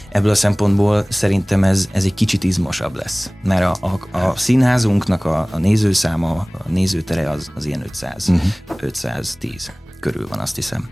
Ebből a szempontból szerintem ez, ez egy kicsit izmosabb lesz, mert a, a, a színházunknak a, a nézőszáma, a nézőtere az, az ilyen 500, uh-huh. 510 körül van, azt hiszem.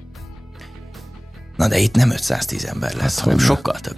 Na de itt nem 510 ember lesz, hát, hanem sokkal több.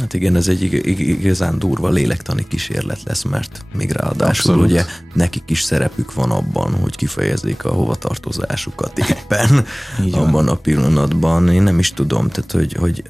Hát igen, ez egy igazán durva lélektani kísérlet lesz, mert még ráadásul Abszolút. ugye nekik is szerepük van abban, hogy kifejezzék a hovatartozásukat éppen abban a pillanatban. Én nem is tudom, tehát hogy, hogy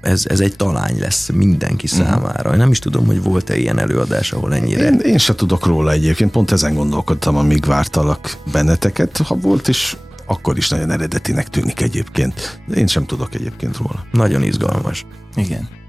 ez, ez egy talány lesz mindenki uh-huh. számára. Én nem is tudom, hogy volt-e ilyen előadás, ahol ennyire... Én, én se tudok róla egyébként, pont ezen gondolkodtam, amíg vártalak benneteket. Ha volt is, akkor is nagyon eredetinek tűnik egyébként. De én sem tudok egyébként róla. Nagyon izgalmas. Igen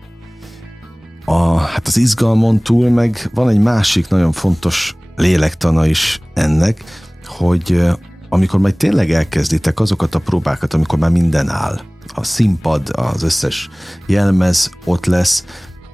a, hát az izgalmon túl meg van egy másik nagyon fontos lélektana is ennek, hogy amikor majd tényleg elkezditek azokat a próbákat, amikor már minden áll, a színpad, az összes jelmez ott lesz,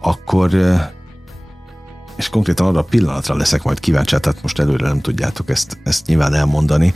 akkor és konkrétan arra a pillanatra leszek majd kíváncsi, tehát most előre nem tudjátok ezt, ezt nyilván elmondani,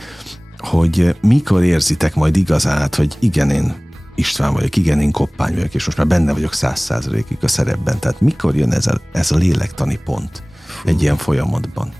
hogy mikor érzitek majd igazán, hogy igen, én István vagyok, igen, én koppány vagyok, és most már benne vagyok száz százalékig a szerepben. Tehát mikor jön ez a, ez a lélektani pont Fú. egy ilyen folyamatban?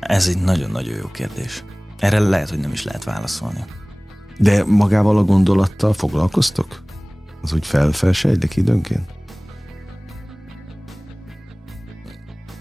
Ez egy nagyon-nagyon jó kérdés. Erre lehet, hogy nem is lehet válaszolni. De magával a gondolattal foglalkoztok? Az úgy fel, felsejlik időnként?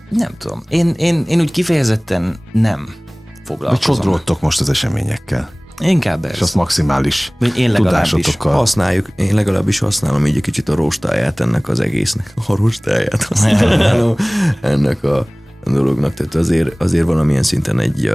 Nem tudom. Én, én, én úgy kifejezetten nem foglalkozom. Vagy csodródtok most az eseményekkel? Inkább ez. És azt maximális én tudásotokkal. Használjuk, én legalábbis használom így egy kicsit a rostáját ennek az egésznek. A rostáját használom ennek a dolognak. Tehát azért, azért valamilyen szinten egy,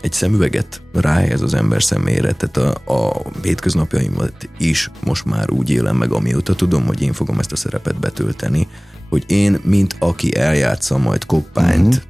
egy szemüveget ráhelyez az ember szemére, tehát a, a hétköznapjaimat is most már úgy élem meg, amióta tudom, hogy én fogom ezt a szerepet betölteni, hogy én, mint aki eljátsza majd koppányt, uh-huh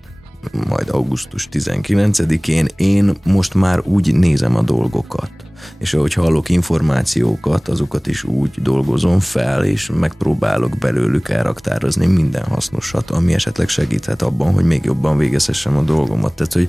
majd augusztus 19-én, én most már úgy nézem a dolgokat. És ahogy hallok információkat, azokat is úgy dolgozom fel, és megpróbálok belőlük elraktározni minden hasznosat, ami esetleg segíthet abban, hogy még jobban végezhessem a dolgomat. Tehát, hogy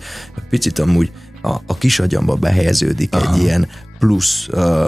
picit amúgy a, a kis agyamba behelyeződik Aha. egy ilyen plusz uh,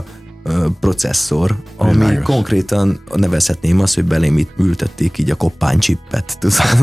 processzor, ami Világos. konkrétan nevezhetném azt, hogy belém itt ültették így a koppánycsippet.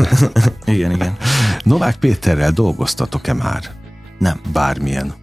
igen, igen. Novák Péterrel dolgoztatok-e már? Nem. Bármilyen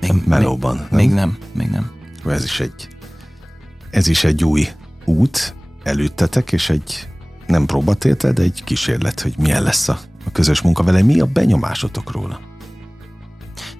még, melóban? Még nem? még nem, még nem. Ez is egy ez is egy új út előttetek, és egy nem próbatétel, de egy kísérlet, hogy milyen lesz a, a közös munka vele. Mi a benyomásotok róla?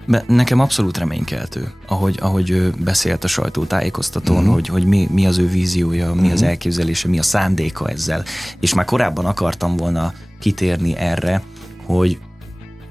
Be, nekem abszolút reménykeltő, ahogy, ahogy ő beszélt a sajtótájékoztatón, uh-huh. hogy, hogy mi, mi az ő víziója, mi uh-huh. az mhm. elképzelése, mi a szándéka ezzel. És már korábban akartam volna kitérni erre, hogy,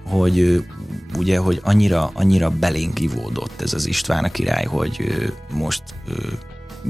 hogy ugye, hogy annyira, annyira belénk ivódott ez az István a király, hogy most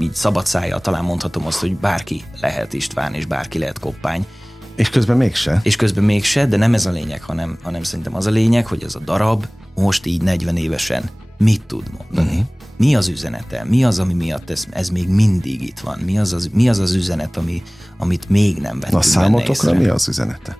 így szabad szája, talán mondhatom azt, hogy bárki lehet István, és bárki lehet koppány, És közben mégse. És közben mégse, de nem ez a lényeg, hanem, hanem szerintem az a lényeg, hogy ez a darab most így 40 évesen mit tud mondani. Uh-huh. Mi az üzenete? Mi az, ami miatt ez, ez még mindig itt van? Mi az az, mi az, az üzenet, ami, amit még nem vettünk Na számotokra mi az üzenete?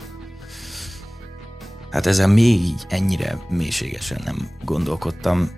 Hát ezen még így ennyire mélységesen nem gondolkodtam.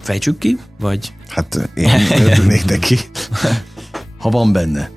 Fejtsük ki, vagy? Hát én örülnék neki, ha van benne.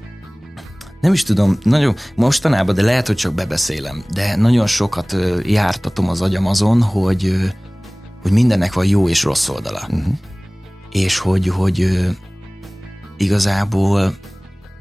Nem is tudom, nagyon mostanában, de lehet, hogy csak bebeszélem, de nagyon sokat jártatom az agyam azon, hogy, hogy mindennek van jó és rossz oldala. Uh-huh. És hogy, hogy igazából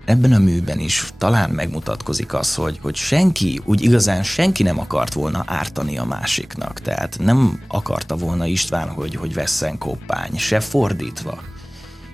ebben a műben is talán megmutatkozik az, hogy, hogy senki, úgy igazán senki nem akart volna ártani a másiknak. Tehát nem akarta volna István, hogy, hogy vesszen koppány, se fordítva.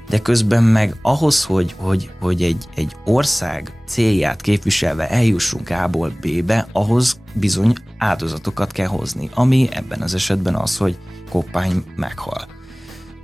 De közben meg ahhoz, hogy, hogy, hogy egy, egy ország célját képviselve eljussunk A-ból B-be, ahhoz bizony áldozatokat kell hozni, ami ebben az esetben az, hogy koppány meghal.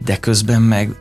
De közben meg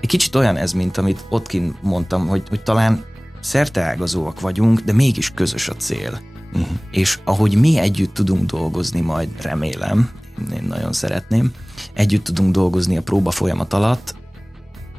egy kicsit olyan ez, mint amit ott kint mondtam, hogy, hogy talán szerteágazóak vagyunk, de mégis közös a cél. Uh-huh. És ahogy mi együtt tudunk dolgozni, majd remélem, én nagyon szeretném, együtt tudunk dolgozni a próba folyamat alatt,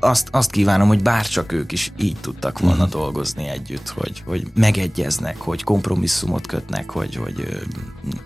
azt, azt kívánom, hogy bárcsak ők is így tudtak volna uh-huh. dolgozni együtt, hogy, hogy megegyeznek, hogy kompromisszumot kötnek, hogy, hogy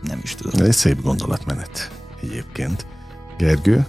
nem is tudom. Ez egy szép gondolatmenet egyébként. Gergő?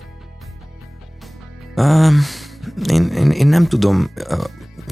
Um, én, én, én nem tudom, uh,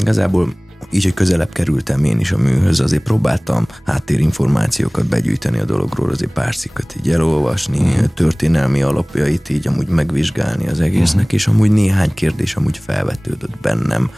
igazából így, hogy közelebb kerültem én is a műhöz, azért próbáltam háttérinformációkat begyűjteni a dologról, azért pár cikket így elolvasni, uh-huh. történelmi alapjait így amúgy megvizsgálni az egésznek, uh-huh. és amúgy néhány kérdés amúgy felvetődött bennem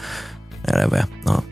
eleve a,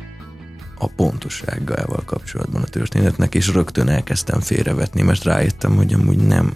a pontosságával kapcsolatban a történetnek, és rögtön elkezdtem félrevetni, mert rájöttem, hogy amúgy nem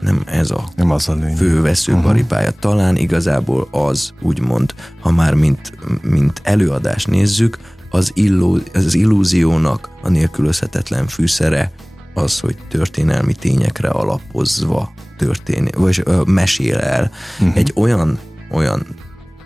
nem ez a, nem az a fő veszőparipája. Uh-huh. Talán igazából az, úgymond, ha már mint, mint előadást nézzük, az, illú, az illúziónak a nélkülözhetetlen fűszere az, hogy történelmi tényekre alapozva történik, vagy ö, mesél el uh-huh. egy olyan, olyan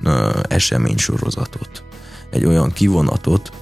ö, eseménysorozatot, egy olyan kivonatot,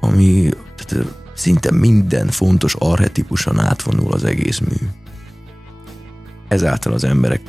ami tehát, szinte minden fontos arhetipusan átvonul az egész mű ezáltal az emberek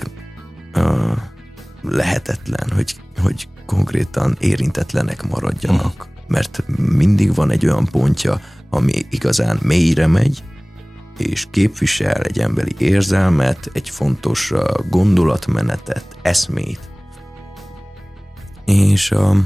uh, lehetetlen, hogy, hogy konkrétan érintetlenek maradjanak. Uh-huh. Mert mindig van egy olyan pontja, ami igazán mélyre megy, és képvisel egy emberi érzelmet, egy fontos uh, gondolatmenetet, eszmét. És uh,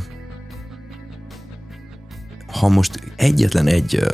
ha most egyetlen egy uh,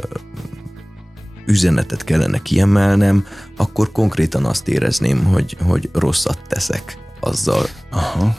üzenetet kellene kiemelnem, akkor konkrétan azt érezném, hogy, hogy rosszat teszek azzal, Aha.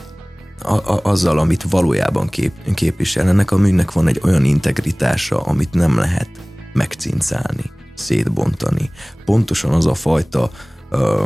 A, a, azzal, amit valójában kép, képvisel. Ennek a műnek van egy olyan integritása, amit nem lehet megcincálni, szétbontani. Pontosan az a fajta, ö,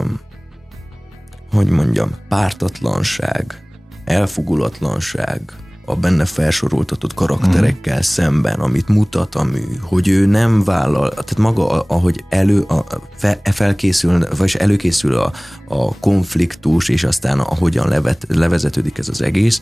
hogy mondjam, pártatlanság, elfogulatlanság, a benne felsoroltatott karakterekkel mm. szemben, amit mutat a mű, hogy ő nem vállal, tehát maga, ahogy elő, a, fe, felkészül, vagy előkészül a, a konfliktus, és aztán ahogyan levet, levezetődik ez az egész,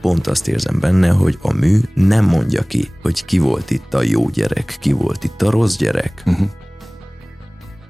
pont azt érzem benne, hogy a mű nem mondja ki, hogy ki volt itt a jó gyerek, ki volt itt a rossz gyerek. Uh-huh.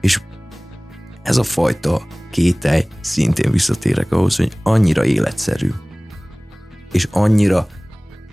És ez a fajta kételj, szintén visszatérek ahhoz, hogy annyira életszerű, és annyira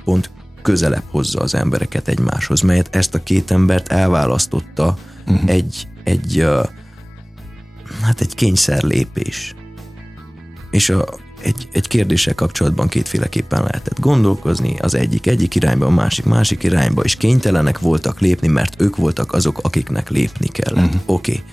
pont közelebb hozza az embereket egymáshoz, melyet ezt a két embert elválasztotta uh-huh. egy, egy, uh, hát egy kényszer lépés. És a, egy, egy kérdéssel kapcsolatban kétféleképpen lehetett gondolkozni, az egyik egyik irányba, a másik másik irányba, és kénytelenek voltak lépni, mert ők voltak azok, akiknek lépni kellett. Uh-huh. Oké. Okay.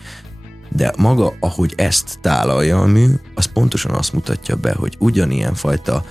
De maga, ahogy ezt tálalja a mű, az pontosan azt mutatja be, hogy ugyanilyen fajta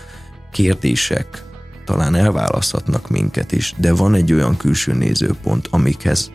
kérdések talán elválaszthatnak minket is, de van egy olyan külső nézőpont, amikhez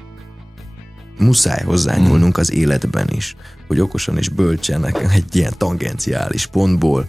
muszáj hozzányúlnunk mm. az életben is, hogy okosan és bölcsenek egy ilyen tangenciális pontból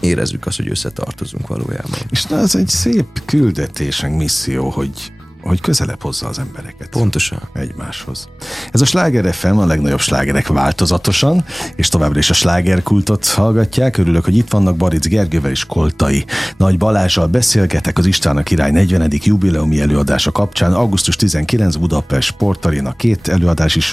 érezzük azt, hogy összetartozunk valójában. És na, ez egy szép küldetés, misszió, hogy hogy közelebb hozza az embereket. Pontosan. Egymáshoz. Ez a Sláger FM a legnagyobb slágerek változatosan, és továbbra is a slágerkultot hallgatják. Örülök, hogy itt vannak Baric Gergővel és Koltai. Nagy Balázsal beszélgetek az István király 40. jubileumi előadása kapcsán. Augusztus 19 Budapest Sportaréna két előadás is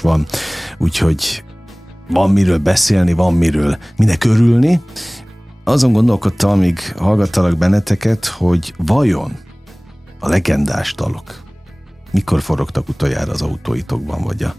van, úgyhogy van miről beszélni, van miről minek örülni. Azon gondolkodtam, amíg hallgattalak benneteket, hogy vajon a legendás dalok mikor forogtak utoljára az autóitokban, vagy a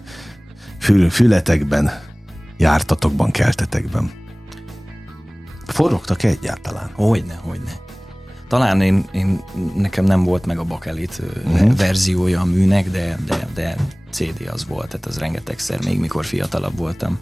fül, fületekben, jártatokban, keltetekben? Forogtak egyáltalán? Hogyne, hogyne. Talán én, én, nekem nem volt meg a bakelit uh-huh. verziója a műnek, de, de, de CD az volt, tehát az rengetegszer, még mikor fiatalabb voltam.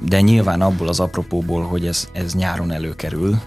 De nyilván abból az apropóból, hogy ez, ez nyáron előkerül,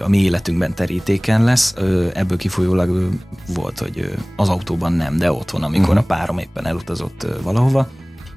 a mi életünkben terítéken lesz, ebből kifolyólag volt, hogy az autóban nem, de otthon, amikor uh-huh. a párom éppen elutazott valahova,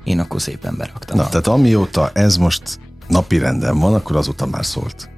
én akkor szépen beraktam. Na, tehát amióta ez most napi renden van, akkor azóta már szólt.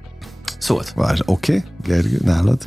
Szólt. Oké, okay, Gergő, nálad?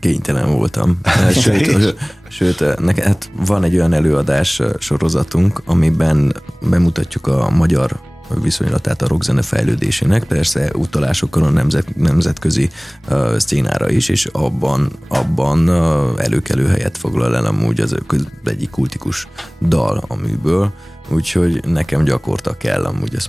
Kénytelen voltam. Sőt, sőt neked hát van egy olyan előadás sorozatunk, amiben bemutatjuk a magyar viszonylatát a rockzene fejlődésének, persze utalásokkal a nemzet, nemzetközi uh, szcénára is, és abban, abban uh, előkelő helyet foglal el amúgy az egyik kultikus dal a műből, úgyhogy nekem gyakorta kell amúgy ezt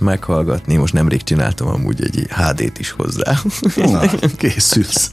meghallgatni. Most nemrég csináltam amúgy egy HD-t is hozzá. Na, készülsz.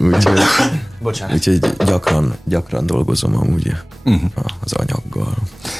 úgyhogy, úgyhogy gyakran, gyakran dolgozom amúgy uh-huh. az anyaggal.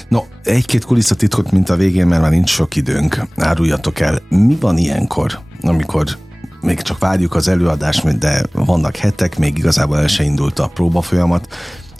No, egy-két kulisszatitkot, mint a végén, mert már nincs sok időnk. Áruljatok el, mi van ilyenkor, amikor még csak várjuk az előadást, de vannak hetek, még igazából el se indult a próba folyamat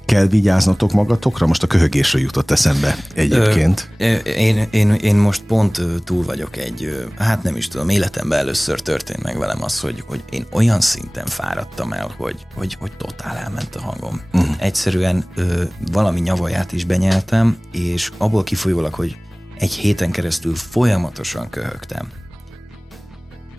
kell vigyáznatok magatokra? Most a köhögésről jutott eszembe egyébként. Ö, én, én, én most pont túl vagyok egy, hát nem is tudom, életemben először történt meg velem az, hogy, hogy én olyan szinten fáradtam el, hogy, hogy, hogy totál elment a hangom. Uh-huh. Egyszerűen ö, valami nyavaját is benyeltem, és abból kifolyólag, hogy egy héten keresztül folyamatosan köhögtem,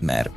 mert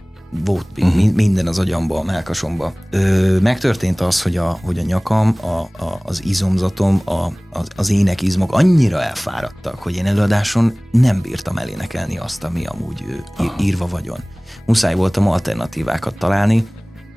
volt uh-huh. minden az agyamba, a melkasomba. Ö, megtörtént az, hogy a, hogy a nyakam, a, a, az izomzatom, a, az, az énekizmok annyira elfáradtak, hogy én előadáson nem bírtam elénekelni azt, ami amúgy uh-huh. írva vagyon. Muszáj voltam alternatívákat találni,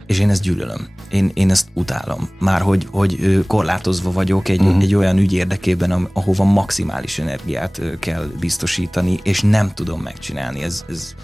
és én ezt gyűlölöm. Én, én ezt utálom. Már hogy, hogy korlátozva vagyok egy, uh-huh. egy olyan ügy érdekében, ahova maximális energiát kell biztosítani, és nem tudom megcsinálni. Ez, ez,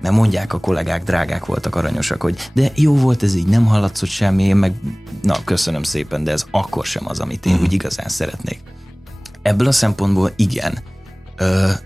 mert mondják a kollégák, drágák voltak, aranyosak, hogy de jó volt ez így, nem hallatszott semmi, én meg na köszönöm szépen, de ez akkor sem az, amit én uh-huh. úgy igazán szeretnék. Ebből a szempontból igen,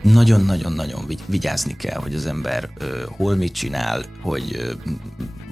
nagyon-nagyon-nagyon vigyázni kell, hogy az ember hol mit csinál, hogy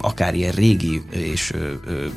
akár ilyen régi és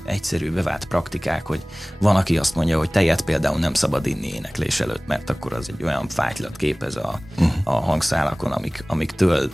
egyszerű bevált praktikák, hogy van, aki azt mondja, hogy tejet például nem szabad inni éneklés előtt, mert akkor az egy olyan fájtlat képez a, uh-huh. a hangszálakon, amik, amiktől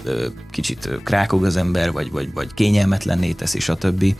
kicsit krákog az ember, vagy, vagy, vagy kényelmetlenné teszi, stb.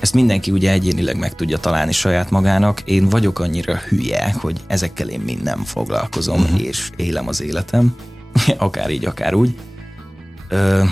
Ezt mindenki ugye egyénileg meg tudja találni saját magának. Én vagyok annyira hülye, hogy ezekkel én mind nem foglalkozom, uh-huh. és élem az életem. akár így, akár úgy. Ö,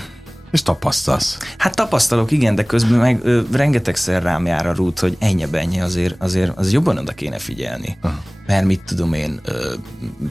és tapasztalsz. Hát tapasztalok, igen, de közben meg ö, rengetegszer rám jár a rút, hogy ennyi ennyi azért, azért az jobban oda kéne figyelni. Uh-huh. Mert mit tudom én, ö,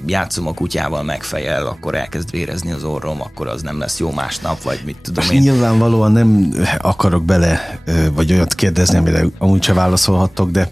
játszom a kutyával megfejel, akkor elkezd vérezni az orrom, akkor az nem lesz jó másnap, vagy mit tudom én. Nyilvánvalóan nem akarok bele, vagy olyat kérdezni, amire amúgy se válaszolhattok, de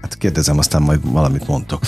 hát kérdezem, aztán majd valamit mondtok.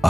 A,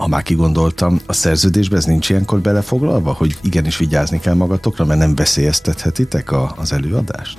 ha már kigondoltam, a szerződésben ez nincs ilyenkor belefoglalva, hogy igenis vigyázni kell magatokra, mert nem veszélyeztethetitek a, az előadást?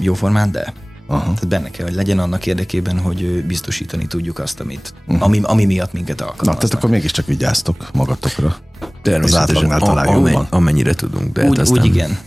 Jóformán, de. Aha. Tehát benne kell, hogy legyen annak érdekében, hogy biztosítani tudjuk azt, amit, uh-huh. ami, ami miatt minket alkalmaznak. Na, tehát akkor mégiscsak vigyáztok magatokra. Természetesen, az talán a, amennyire tudunk. De úgy, hát úgy igen.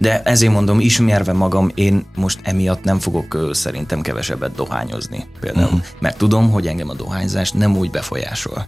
De ezért mondom, ismerve magam, én most emiatt nem fogok szerintem kevesebbet dohányozni például. Uh-huh. Mert tudom, hogy engem a dohányzás nem úgy befolyásol,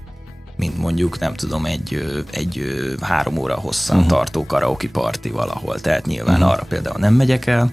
mint mondjuk, nem tudom, egy, egy három óra hosszan uh-huh. tartó karaoke party valahol. Tehát nyilván uh-huh. arra például nem megyek el,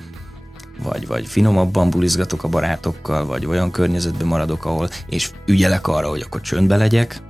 vagy, vagy finomabban bulizgatok a barátokkal, vagy olyan környezetben maradok, ahol, és ügyelek arra, hogy akkor csöndbe legyek,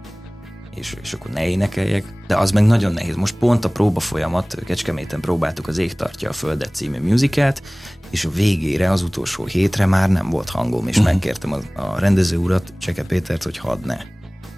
és, és akkor ne énekeljek, de az meg nagyon nehéz. Most pont a próba folyamat, Kecskeméten próbáltuk az Ég tartja a Földet című musicalt, és a végére, az utolsó hétre már nem volt hangom, és uh-huh. megkértem a, a rendező urat, Cseke Pétert, hogy hadd ne.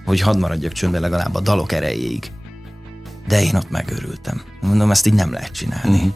Hogy hadd maradjak csöndben legalább a dalok erejéig. De én ott megörültem. Mondom, ezt így nem lehet csinálni. Uh-huh.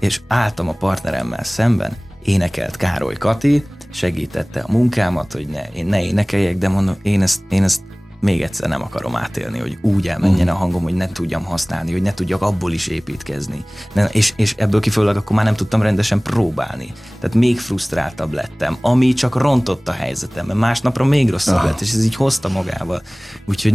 És álltam a partneremmel szemben, énekelt Károly Kati, segítette a munkámat, hogy ne, én ne énekeljek, de mondom, én ezt, én ezt még egyszer nem akarom átélni, hogy úgy elmenjen a hangom, hogy ne tudjam használni, hogy ne tudjak abból is építkezni. Ne, és, és ebből kifolyólag akkor már nem tudtam rendesen próbálni. Tehát még frusztráltabb lettem, ami csak rontott a helyzetem, mert másnapra még rosszabb Aha. lett, és ez így hozta magával. Úgyhogy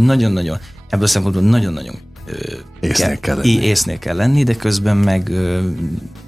nagyon-nagyon, ebből a szempontból nagyon-nagyon észnél kell, lenni. észnél kell lenni, de közben meg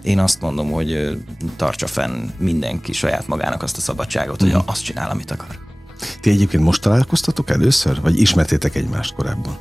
én azt mondom, hogy tartsa fenn mindenki saját magának azt a szabadságot, hogy mm. azt csinál, amit akar. Ti egyébként most találkoztatok először, vagy ismertétek egymást korábban?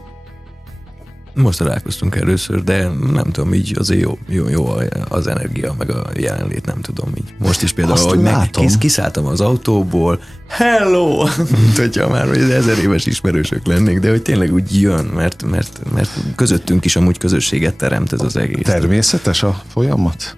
Most találkoztunk először, de nem tudom, így azért jó, jó, jó az energia, meg a jelenlét, nem tudom így. Most is például, Azt hogy meg, kis, kiszálltam az autóból, hello! Mint hogyha már hogy ezer éves ismerősök lennénk, de hogy tényleg úgy jön, mert, mert, mert közöttünk is amúgy közösséget teremt ez az egész. Természetes a folyamat?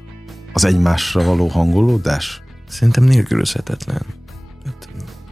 Az egymásra való hangolódás? Szerintem nélkülözhetetlen.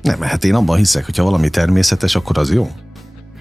Nem, hát én abban hiszek, hogy ha valami természetes, akkor az jó.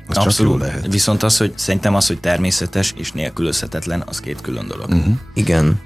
Az Abszolút. Csak jó lehet. Viszont az, hogy szerintem az, hogy természetes és nélkülözhetetlen, az két külön dolog. Uh-huh. Igen.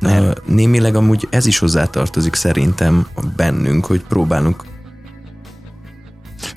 Mert... Némileg amúgy ez is hozzátartozik szerintem bennünk, hogy próbálunk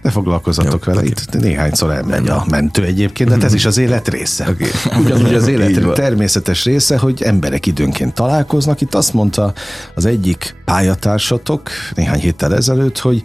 ne foglalkozzatok vele, okay. itt néhányszor elmegy a mentő egyébként, de hát ez is az élet része. Okay. Ugyanúgy az élet természetes része, hogy emberek időnként találkoznak. Itt azt mondta az egyik pályatársatok néhány héttel ezelőtt, hogy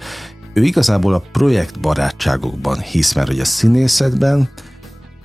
ő igazából a projektbarátságokban hisz, mert hogy a színészetben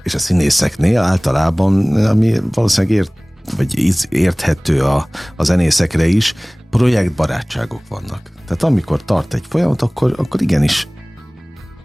és a színészeknél általában, ami valószínűleg ért, vagy érthető a, a zenészekre is, projektbarátságok vannak. Tehát amikor tart egy folyamat, akkor, akkor igenis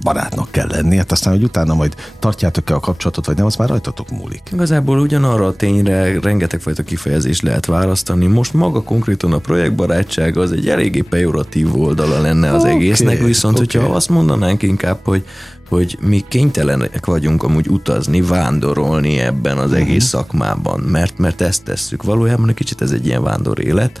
barátnak kell lenni, hát aztán, hogy utána majd tartjátok-e a kapcsolatot, vagy nem, az már rajtatok múlik. Igazából ugyanarra a tényre rengeteg fajta kifejezést lehet választani. Most maga konkrétan a projektbarátság az egy eléggé pejoratív oldala lenne az okay, egésznek, viszont okay. hogyha azt mondanánk inkább, hogy hogy mi kénytelenek vagyunk amúgy utazni, vándorolni ebben az uh-huh. egész szakmában, mert, mert ezt tesszük. Valójában egy kicsit ez egy ilyen vándor élet,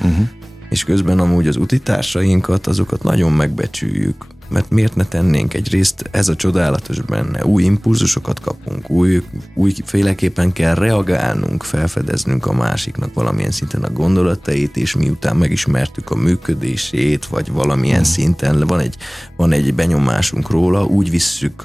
uh-huh. és közben amúgy az utitársainkat, azokat nagyon megbecsüljük mert miért ne tennénk egyrészt, ez a csodálatos benne, új impulzusokat kapunk, új, új féleképpen kell reagálnunk, felfedeznünk a másiknak valamilyen szinten a gondolatait, és miután megismertük a működését, vagy valamilyen hmm. szinten van egy, van egy benyomásunk róla, úgy visszük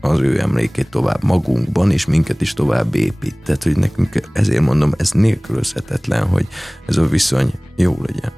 az ő emlékét tovább magunkban, és minket is tovább épít. Tehát, hogy nekünk ezért mondom, ez nélkülözhetetlen, hogy ez a viszony jó legyen.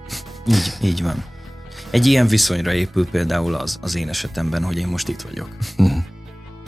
Így, így van. Egy ilyen viszonyra épül például az, az én esetemben, hogy én most itt vagyok. Uh-huh.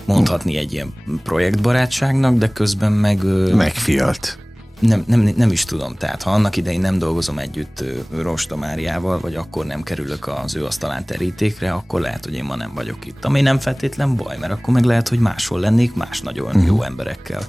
Mondhatni egy ilyen projektbarátságnak, de közben meg... Megfialt. Nem, nem, nem is tudom. Tehát ha annak idején nem dolgozom együtt Rosta Máriával, vagy akkor nem kerülök az ő asztalán terítékre, akkor lehet, hogy én ma nem vagyok itt. Ami nem feltétlen baj, mert akkor meg lehet, hogy máshol lennék más nagyon uh-huh. jó emberekkel.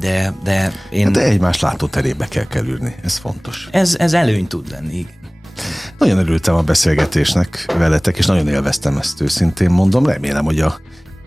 De, de én... De egymás látóterébe kell kerülni, ez fontos. Ez, ez előny tud lenni, igen. Nagyon örültem a beszélgetésnek veletek, és nagyon élveztem ezt őszintén mondom. Remélem, hogy a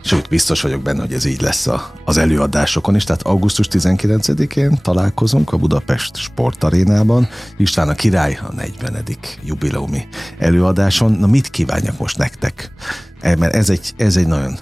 Sőt, biztos vagyok benne, hogy ez így lesz a, az előadásokon is. Tehát augusztus 19-én találkozunk a Budapest Sportarénában. István a király a 40. jubileumi előadáson. Na mit kívánjak most nektek? E, mert ez egy, ez egy nagyon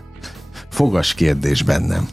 fogas kérdés bennem.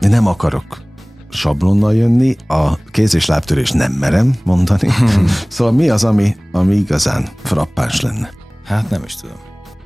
Én nem akarok sablonnal jönni, a kéz- és lábtörés nem merem mondani. Hmm. Szóval mi az, ami, ami igazán frappáns lenne? Hát nem is tudom.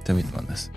Te mit mondasz?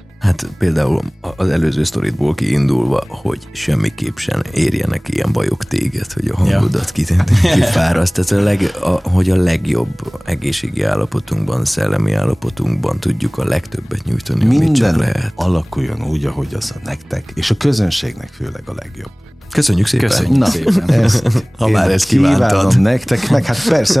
Hát például az előző sztoritból kiindulva, hogy semmiképp sem érjenek ilyen bajok téged, hogy a hangodat ja. kifáraszt. Tehát a leg, a, hogy a legjobb egészségi állapotunkban, szellemi állapotunkban tudjuk a legtöbbet nyújtani, Minden amit csak lehet. alakuljon úgy, ahogy az a nektek, és a közönségnek főleg a legjobb. Köszönjük szépen. Köszönjük Na, szépen. Ezt ha már ezt kívántad. nektek, meg hát persze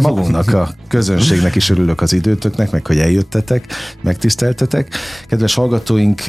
magunknak, a közönségnek is örülök az időtöknek, meg hogy eljöttetek, megtiszteltetek. Kedves hallgatóink,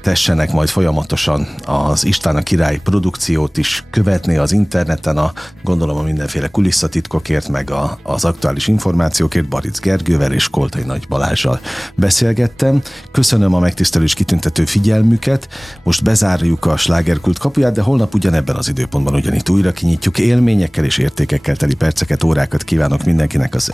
tessenek majd folyamatosan az István a király produkciót is követni az interneten, a gondolom a mindenféle kulisszatitkokért, meg a, az aktuális információkért Baric Gergővel és Koltai Nagy Balázsjal beszélgettem. Köszönöm a megtisztelő és kitüntető figyelmüket. Most bezárjuk a slágerkult kapuját, de holnap ugyanebben az időpontban ugyanitt újra kinyitjuk élményekkel és értékekkel teli perceket, órákat kívánok mindenkinek az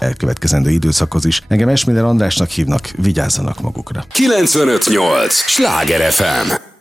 elkövetkezendő időszakhoz is. Engem Esmiller Andrásnak hívnak, vigyázzanak magukra. 958! Sláger FM!